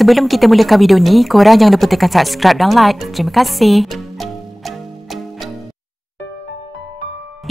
Sebelum kita mulakan video ni, korang jangan lupa tekan subscribe dan like. Terima kasih.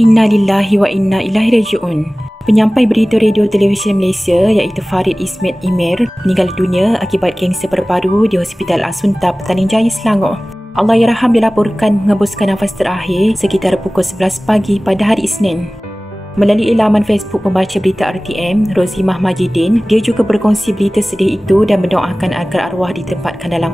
Inna lillahi wa inna ilahi raji'un. Penyampai berita radio televisyen Malaysia iaitu Farid Ismet Imir meninggal dunia akibat kanser paru-paru di Hospital Asunta Petaling Jaya Selangor. Allah Yarham dilaporkan menghabiskan nafas terakhir sekitar pukul 11 pagi pada hari Isnin. Melalui laman Facebook pembaca berita RTM, Rozimah Majidin, dia juga berkongsi berita sedih itu dan mendoakan agar arwah ditempatkan dalam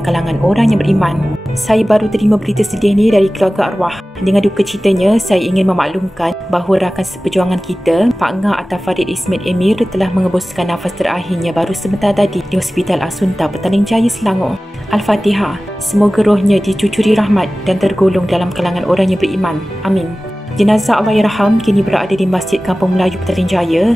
kalangan orang yang beriman. Saya baru terima berita sedih ini dari keluarga arwah. Dengan duka citanya, saya ingin memaklumkan bahawa rakan seperjuangan kita, Pak Ngah atau Farid Ismail Emir telah mengebuskan nafas terakhirnya baru sebentar tadi di Hospital Asunta Petaling Jaya Selangor. Al-Fatihah. Semoga rohnya dicucuri rahmat dan tergolong dalam kalangan orang yang beriman. Amin. Jenazah Allahyarham kini berada di Masjid Kampung Melayu Petaling Jaya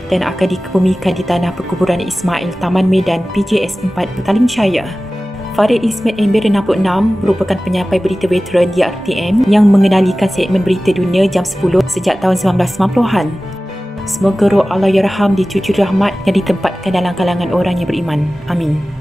dan akan dikebumikan di tanah perkuburan Ismail Taman Medan PJS 4 Petaling Jaya. Farid Ismail Emir 66 merupakan penyampai berita veteran di RTM yang mengenalikan segmen berita dunia jam 10 sejak tahun 1990-an. Semoga roh Allahyarham dicucuri rahmat yang ditempatkan dalam kalangan orang yang beriman. Amin.